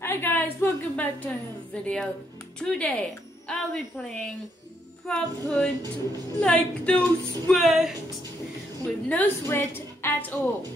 Hi guys, welcome back to another video. Today, I'll be playing Prop Hunt Like No Sweat with no sweat at all.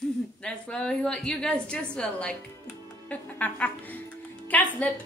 That's what you guys just felt like. Flip.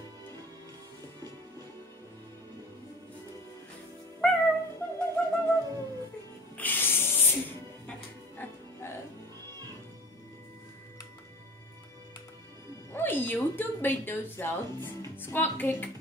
Oh, you don't make those sounds. Squat kick.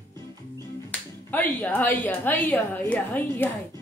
Hiya, hiya, hiya, hiya, hiya,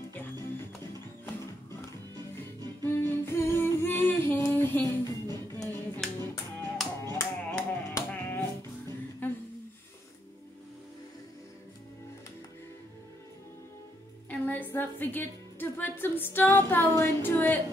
let's not forget to put some star power into it.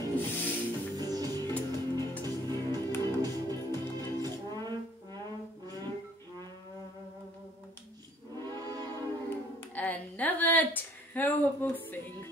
Another terrible thing.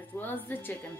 As well as the chicken.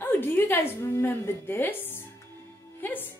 Oh, do you guys remember this? Yes.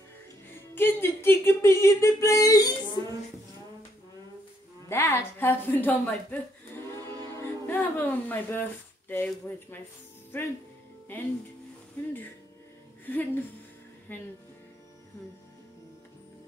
Can the chicken be in the place? That happened on my. That happened on my birthday with my friend, and and and and,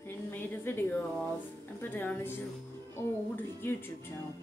and made a video of and put it on his old YouTube channel.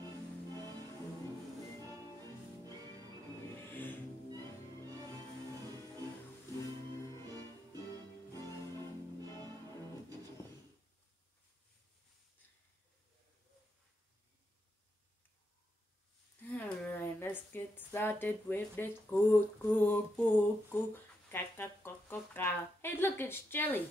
Let's get started with the cook, cook, cook, cook, ka, ka, ka, ka, ka. Hey, look, it's jelly.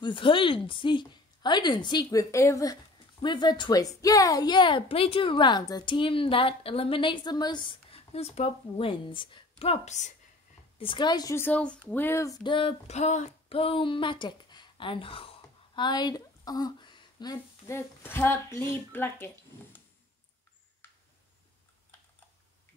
With hide and seek, hide and seek with ever, with a twist. Yeah, yeah, play two rounds. A team that eliminates the most, most prop wins. Props. Disguise yourself with the Propomatic and hide uh, the purpley blanket.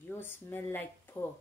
You smell like poo.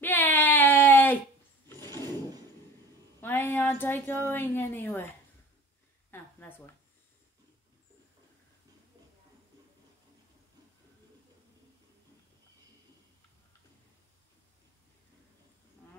Yay! Why aren't I going anywhere? Oh, that's why.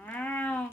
Ah.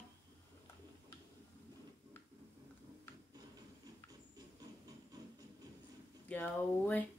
Go away.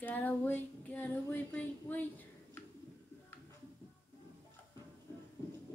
Gotta wait, gotta wait, wait, wait.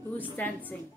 Who's dancing?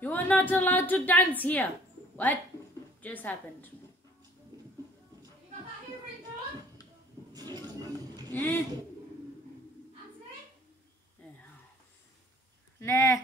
You are not allowed to dance here. What just happened? Eh? Nah.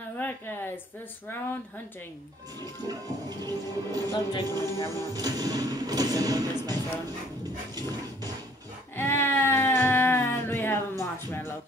Alright guys, first round hunting. Love taking my camera. Except my phone. And we have a marshmallow.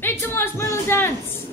Make a marshmallow dance!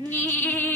Nyeh.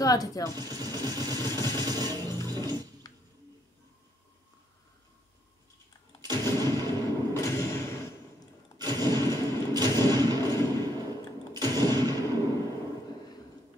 God, kill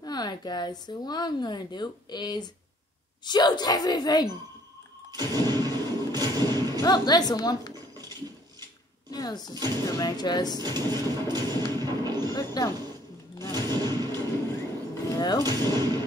Alright guys, so what I'm gonna do is shoot everything! Oh, there's someone. Yeah, this is the mattress. Put down. No. No.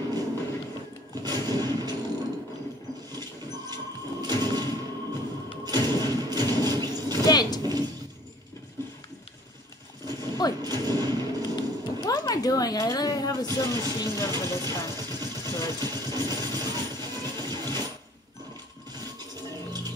I doing? I literally have a submachine gun for this time.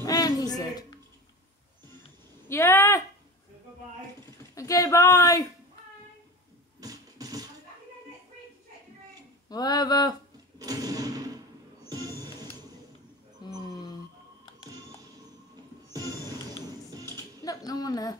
Good. And he's dead. Yeah! Okay, bye! Whatever. Hmm. Nope, no one there.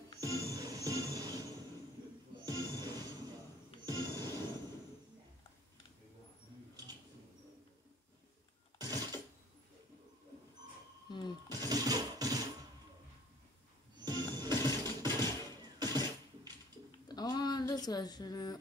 Oh, shooting it.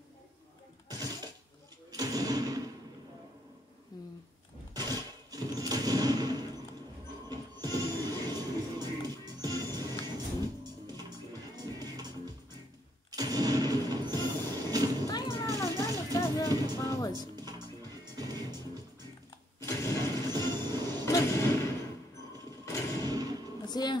See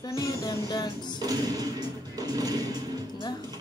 plenty of them dance. No.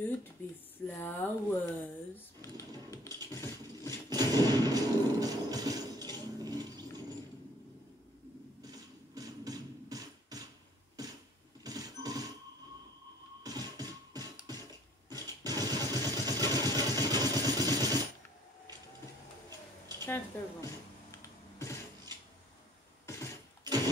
To be flowers.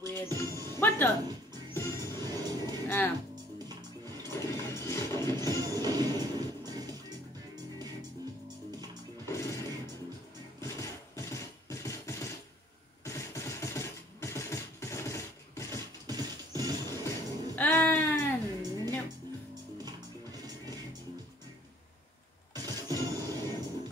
What the? Ah.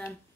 Give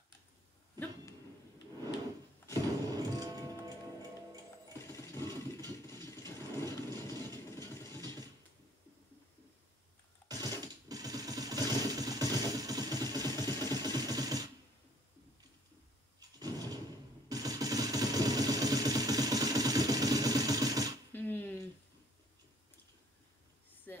Sit.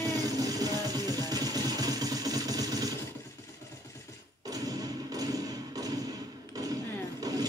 And love you, love you.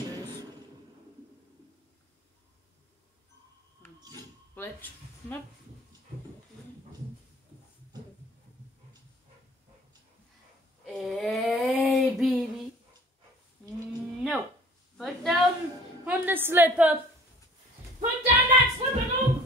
Yours. Glitch. Nope. Mm. Hey, baby. No. Put down on the slipper. Put down that slipper, no!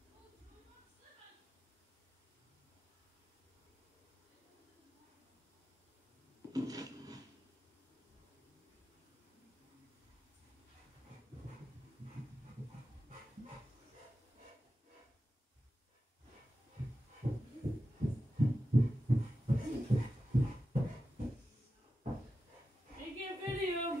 Make a video.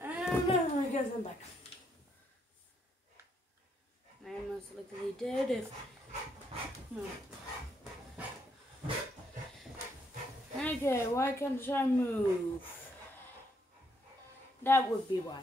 And I most likely dead if. No. Okay, why can't I move? That would be why.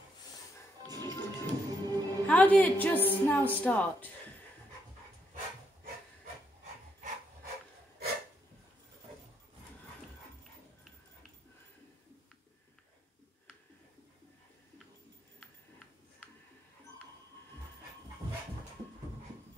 How did it just now start?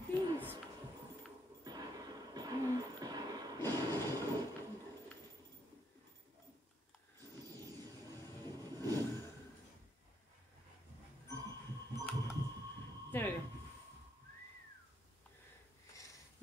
Please. Mm. There we go.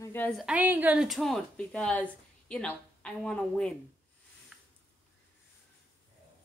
Because I ain't gonna taunt because, you know, I wanna win.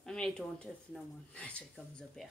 I may taunt if no one actually comes up here.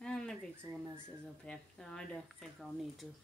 And I think someone else is up here, so I don't think I'll need to.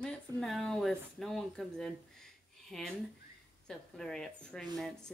But for now, if no one comes in, and so literally at three minutes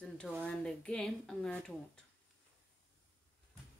until I end of the game, I'm gonna taunt.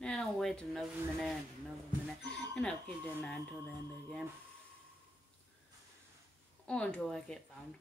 Then I'll wait another minute and another minute, and I'll keep doing that until the end of the game. Or until I get found.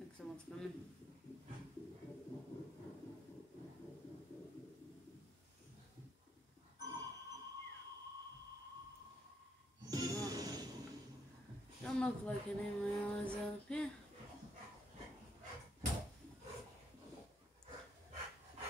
think someone's coming. Oh. Don't look like anyone else up here.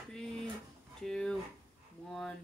Three, two, one.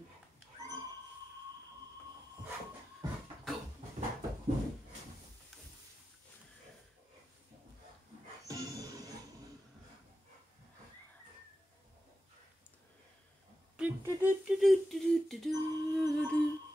Do, do, do, do, do, do, do, do, do.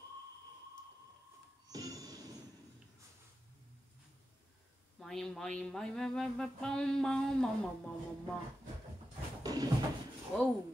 Whoa.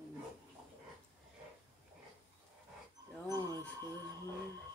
Oh.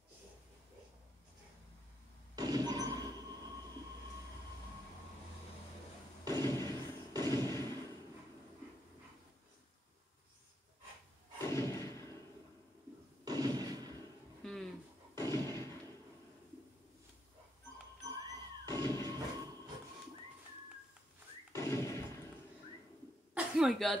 My god.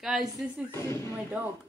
Guys, this is my dog.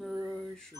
Oh shoot.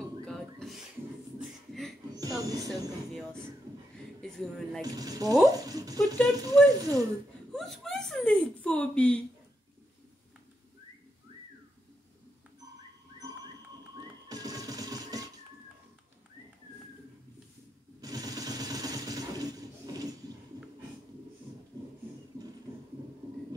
Oh god. I'll be so confused. It's gonna be like, oh, but that whistle. Who's whistling for me?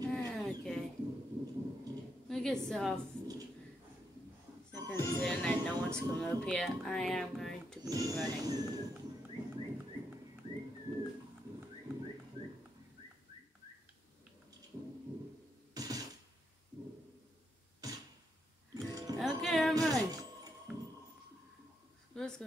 Ah, Okay. We get off seconds in and no one's come up here. I am going to be running.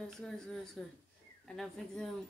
Let's go, let's go. I don't think so.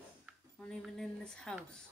Not even in this house.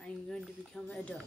I'm going to become a duck.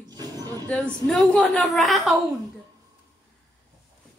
God, there's no one around!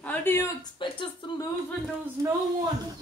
How do you expect us to lose when there's no one?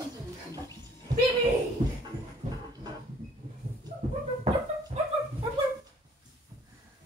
Baby. Bibi!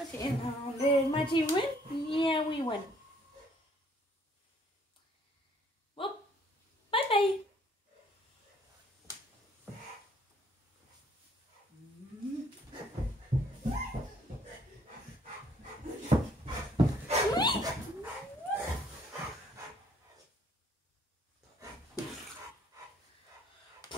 Okay, now did my team win? Yeah, we won. Well, bye bye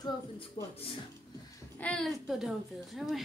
12 in squads. And let's put down field, shall?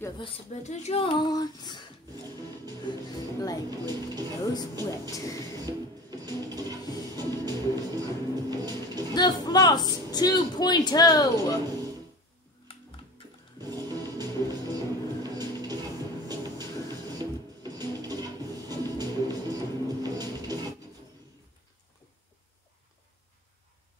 Give us a better chance. Like with nose wet. The Floss 2.0.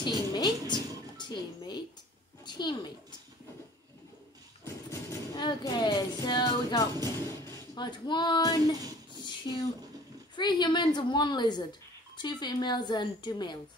Teammate, teammate, teammate. Okay, so we got what one, two, three humans and one lizard. Two females and two males.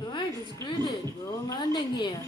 Alright, it's greeted. We're all landing here.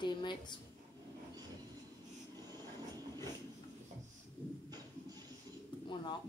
Teammates. Or not.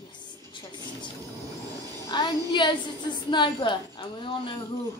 Yes, chest. And yes, it's a sniper. And we all know who,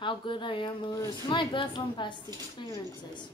how good I am with a sniper from past experiences.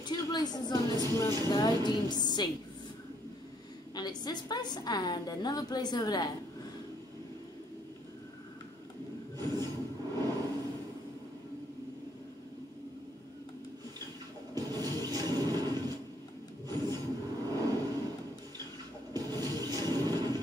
Only two places on this map that I deem safe. And it's this place and another place over there.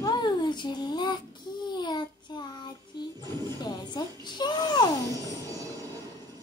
Oh, would you lucky, Daddy? There's a chest.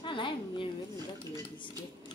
And I'm really, really lucky with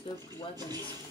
scoped weapons.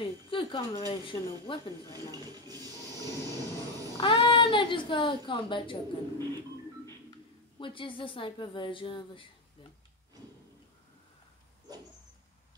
A good combination of weapons right now. And I just got a combat shotgun, which is the sniper version of a shotgun.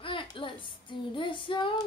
Alright, let's do this now.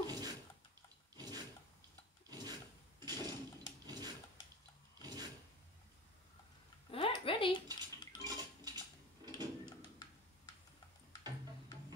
Alright, ready.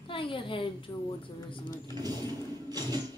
Time to get heading towards the rest of my team.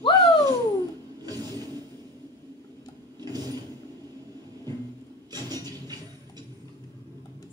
Woo!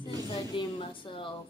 Since I myself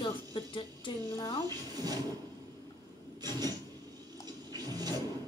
self-protecting now.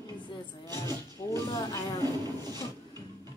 It says I have Ebola, I have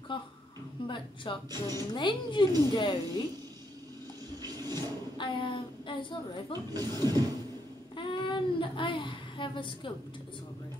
co- combat shotgun legendary. I have assault rifle. And I have a scoped assault rifle.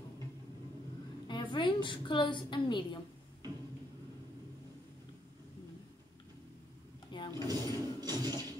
I have range, close, and medium. Yeah.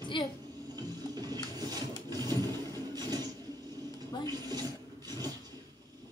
See ya. Bye.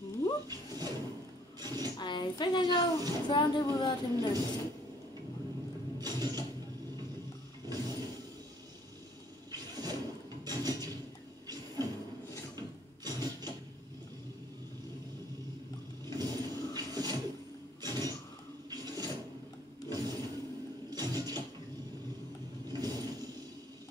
Whoop. I think I go found it without him noticing.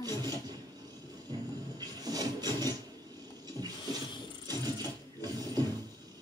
Yeah.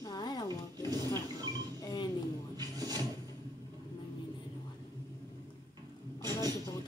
No, I don't want this. Anyone. I mean anyone. I like the bolt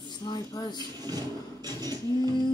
sniper. I snipers. Mm.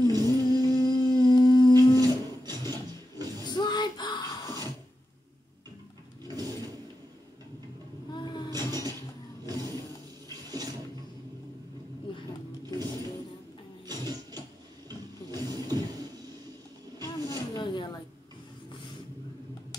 I'm gonna go get like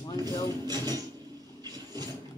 one kill.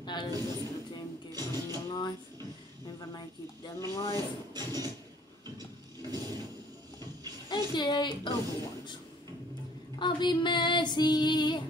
That is the team keeps me alive. If I keep them alive. AKA Overwatch. I'll be messy.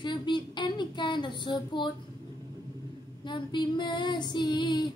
Should be any kind of support. Gonna be messy.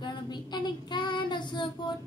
Gonna be any kind of support.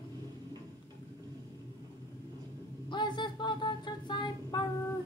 Where's this production cyber?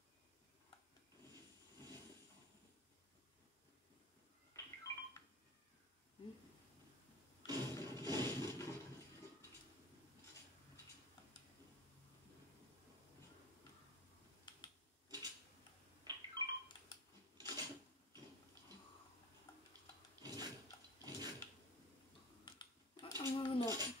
もう。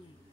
Gotcha.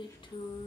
Victorious.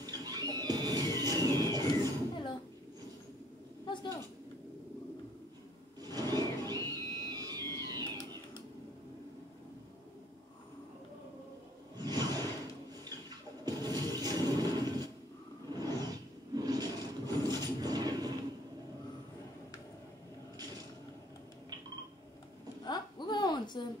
We're going to.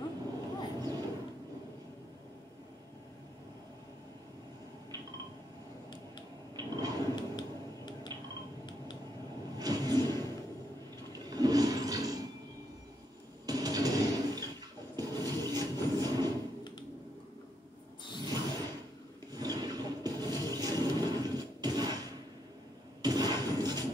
Huh? What?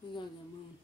We gotta get moving.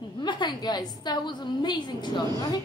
Man, guys, that was amazing shot, right?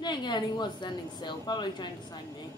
Then again, he was standing still, probably trying to sign me.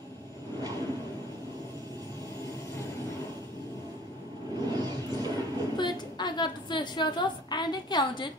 But I got the first shot off, and it counted.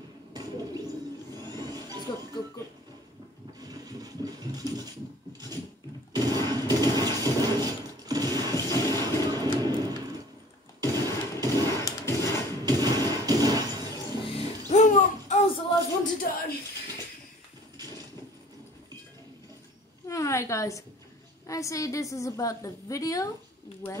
I say this is about the video. Well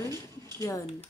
done.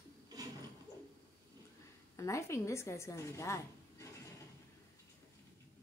And I think this guy's gonna die.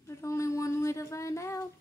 There's only one way to find out.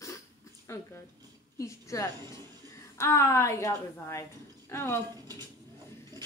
Oh god. He's trapped. Ah, I got revived. Oh well.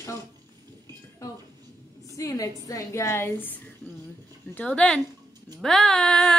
Oh. Oh. See you next time, guys. Mm. Until then, bye!